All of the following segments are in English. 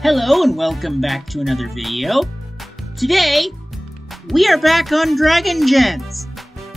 Hello and welcome back to another video. Today, we are back on Dragon Gens.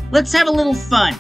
Let's have a little fun.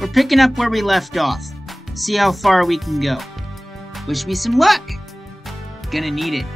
We're picking up where we left off. See how far we can go. Wish me some luck. Gonna need it.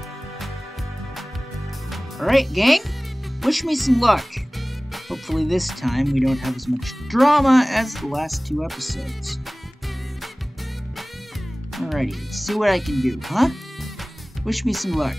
Alright, gang. Wish me some luck. Hopefully this time we don't have as much drama as the last two episodes. Alrighty, see what I can do, huh? Wish me some luck.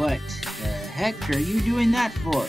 What the heck are you doing that for?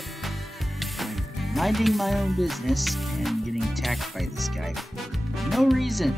I'm minding my own business and getting attacked by this guy for no reason.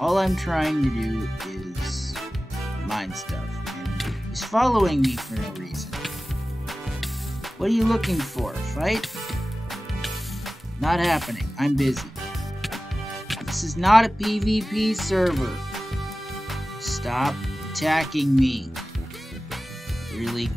All I'm trying to do is mine stuff, and he's following me for no reason. What are you looking for? Fight? Not happening. I'm busy. This is not a PvP server. Stop attacking me. Really?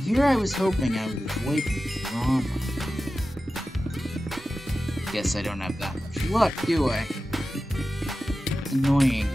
Here I was hoping I would avoid drama. Guess I don't have that much luck, do I? Annoying.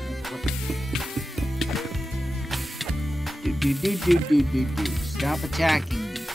Do do do do do do do. Stop attacking me.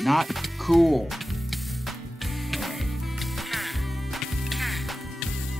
Not cool.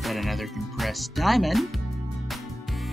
Got another compressed diamond.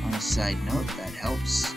On a side note, that helps.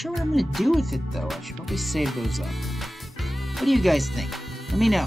Sure what I'm gonna do with it though. I should probably save those up. What do you guys think? Let me know.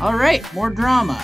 Alright, more drama.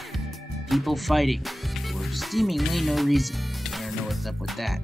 People fighting. For seemingly no reason. I don't know what's up with that.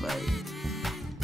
But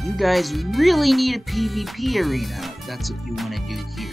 you guys really need a PvP arena if that's what you want to do here.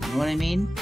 You know what I mean?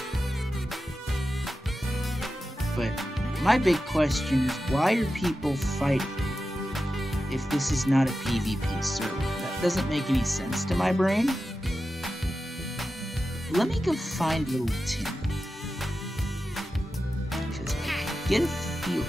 But my big question is why are people fighting if this is not a PvP server? That doesn't make any sense to my brain. Let me go find little Tim. Because I get a feeling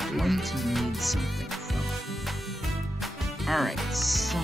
I'm going to need something from him. Alright, so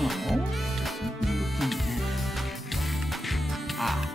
Ah,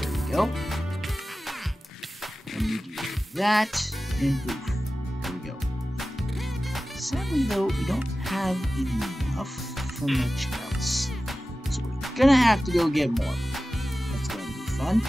there we go. Let me do that and poof. There we go. Sadly though, we don't have enough for much else. So we're gonna have to go get more. That's to be fun.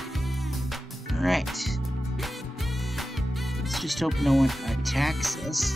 Alright. Let's just hope no one attacks us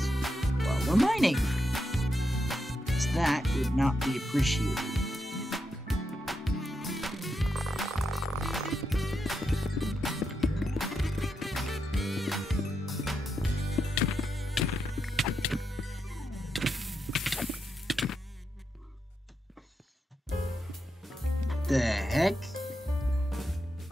while we're mining. Because that would not be appreciated.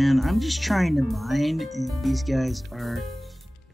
Man, I'm just trying to mine, and these guys are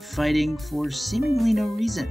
fighting for seemingly no reason.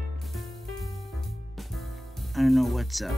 I don't know what's up.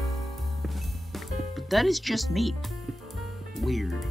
But that is just me. Weird.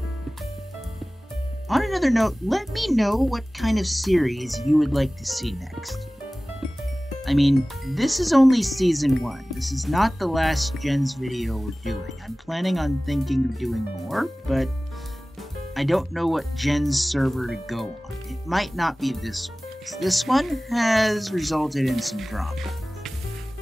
On another note, let me know what kind of series you would like to see next. I mean, this is only season one. This is not the last Gens video we're doing. I'm planning on thinking of doing more, but I don't know what Gens server to go on. It might not be this one. This one has resulted in some drama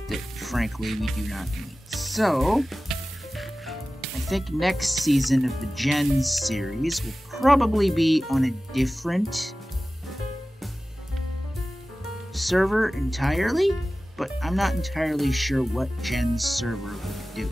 that, frankly, we do not need. So, I think next season of the Gens series will probably be on a different server entirely, but I'm not entirely sure what Gens server would do.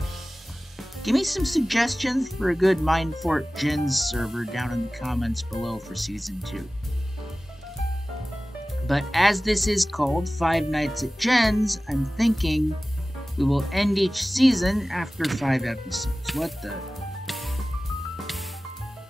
Give me some suggestions for a good Minecraft Gens server down in the comments below for Season 2. But as this is called Five Nights at Gens, I'm thinking we will end each season after five episodes. What the?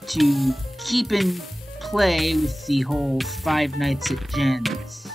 To keep in play with the whole Five Nights at Gens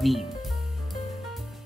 theme.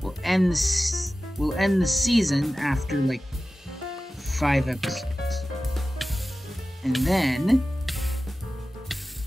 We'll end the, we'll end the season after like five episodes. And then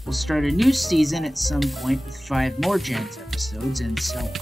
we'll start a new season at some point with five more Gens episodes and so on.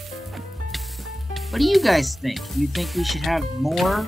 What do you guys think? You think we should have more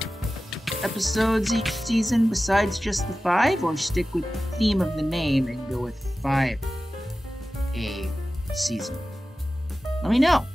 episodes each season besides just the five, or stick with the theme of the name and go with five a season? Let me know.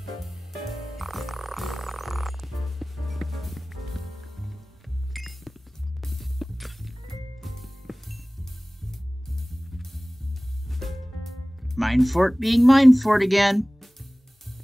Minecraft being Minecraft again.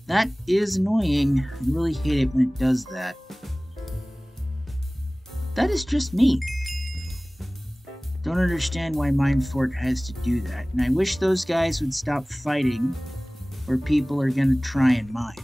That is annoying. I really hate it when it does that. That is just me. Don't understand why Minecraft has to do that, and I wish those guys would stop fighting where people are gonna try and mine.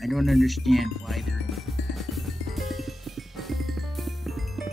I don't understand why they're doing that.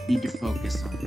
Need to focus on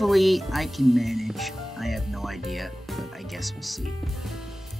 Hopefully, I can manage. I have no idea, but I guess we'll see.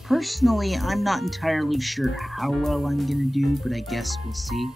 Personally, I'm not entirely sure how well I'm gonna do, but I guess we'll see.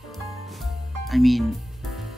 I mean,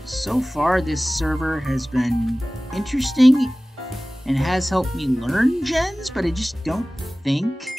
so far this server has been interesting and has helped me learn gens, but I just don't think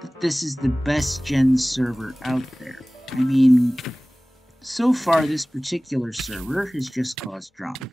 that this is the best gens server out there. I mean, so far this particular server has just caused drama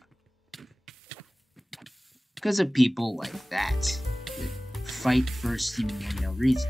because of people like that that fight for seemingly no reason.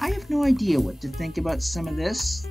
I have no idea what to think about some of this.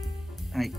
I.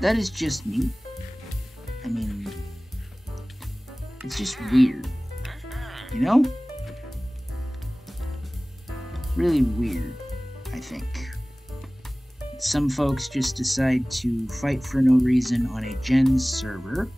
That is just me. I mean, it's just weird. You know? Really weird, I think some folks just decide to fight for no reason on a gens server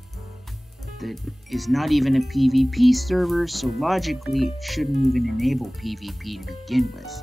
that is not even a PvP server, so logically it shouldn't even enable PvP to begin with.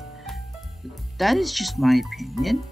That is just my opinion.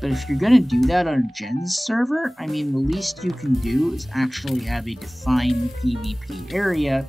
But if you're gonna do that on a gens server, I mean, the least you can do is actually have a defined PvP area,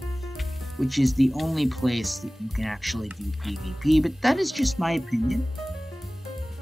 which is the only place that you can actually do PvP, but that is just my opinion.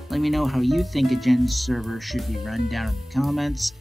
Let me know how you think a gens server should be run down in the comments.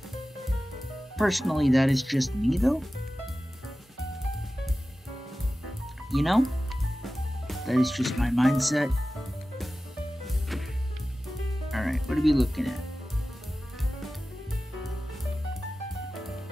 Personally, that is just me, though. You know? That is just my mindset. Alright, what are we looking at?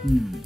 Hmm.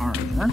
Armor.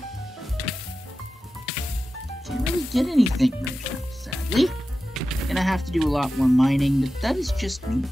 Can't really get anything right now sadly. Gonna have to do a lot more mining, but that is just me.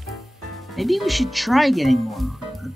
Maybe we should try getting more armor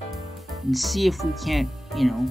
and see if we can't, you know,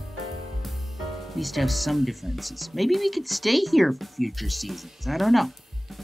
at least have some defenses. Maybe we could stay here for future seasons. I don't know.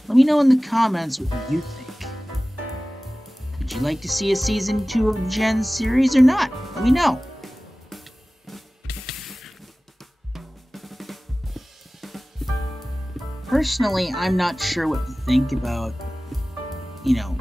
Let me know in the comments what you think. Would you like to see a season 2 of Gen series or not? Let me know. Personally, I'm not sure what to think about, you know,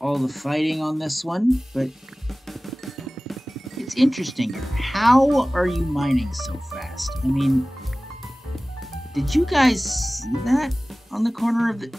all the fighting on this one, but it's interesting. How are you mining so fast? I mean, did you guys see that on the corner of the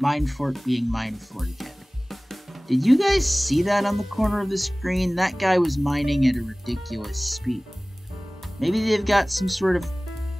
Minecraft being Minecraft again? Did you guys see that on the corner of the screen? That guy was mining at a ridiculous speed. Maybe they've got some sort of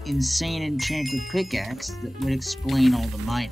insane enchanted pickaxe that would explain all the mining.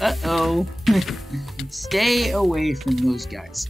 Uh-oh. Stay away from those guys.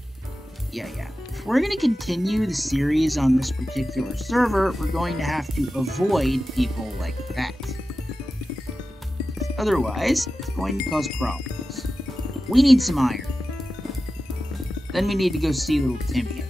Yeah, yeah. If we're going to continue the series on this particular server, we're going to have to avoid people like that. Otherwise, it's going to cause problems. We need some iron. Then we need to go see little Timmy.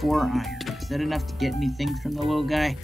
Four irons. that enough to get anything from the little guy?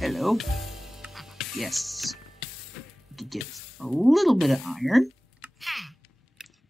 Hello? Yes. We could get a little bit of iron.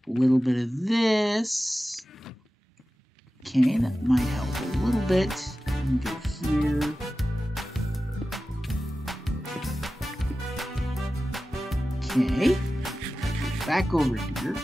A little bit of this. Okay, that might help a little bit. Go here. Okay. Back over here.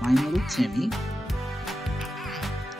Find little Timmy.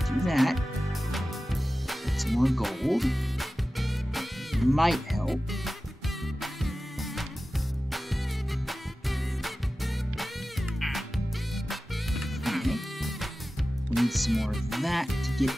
Do that. Get some more gold. Might help. Okay. We need some more of that to get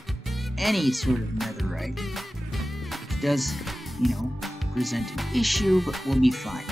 any sort of netherite. It does, you know, present an issue, but we'll be fine.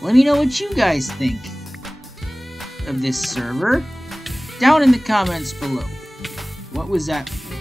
Let me know what you guys think of this server down in the comments below. What was that for?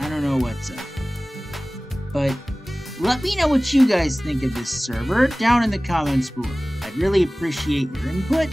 I don't know what's up. But let me know what you guys think of this server down in the comments below. I'd really appreciate your input.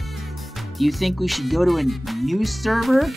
Do you think we should go to a new server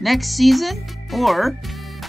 next season? Or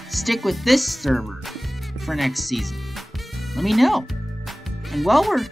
stick with this server for next season? Let me know. And while we're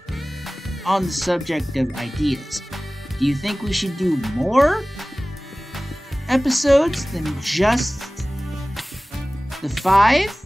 on the subject of ideas, do you think we should do more episodes than just the five?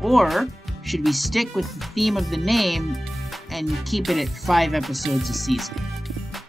Or should we stick with the theme of the name and keep it at five episodes a season?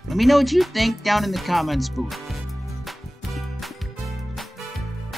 Let me know what you think down in the comments below.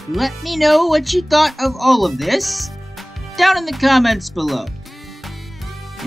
Let me know what you thought of all of this down in the comments below.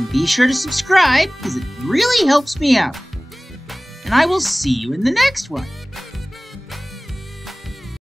And be sure to subscribe because it really helps me out. And I will see you in the next one.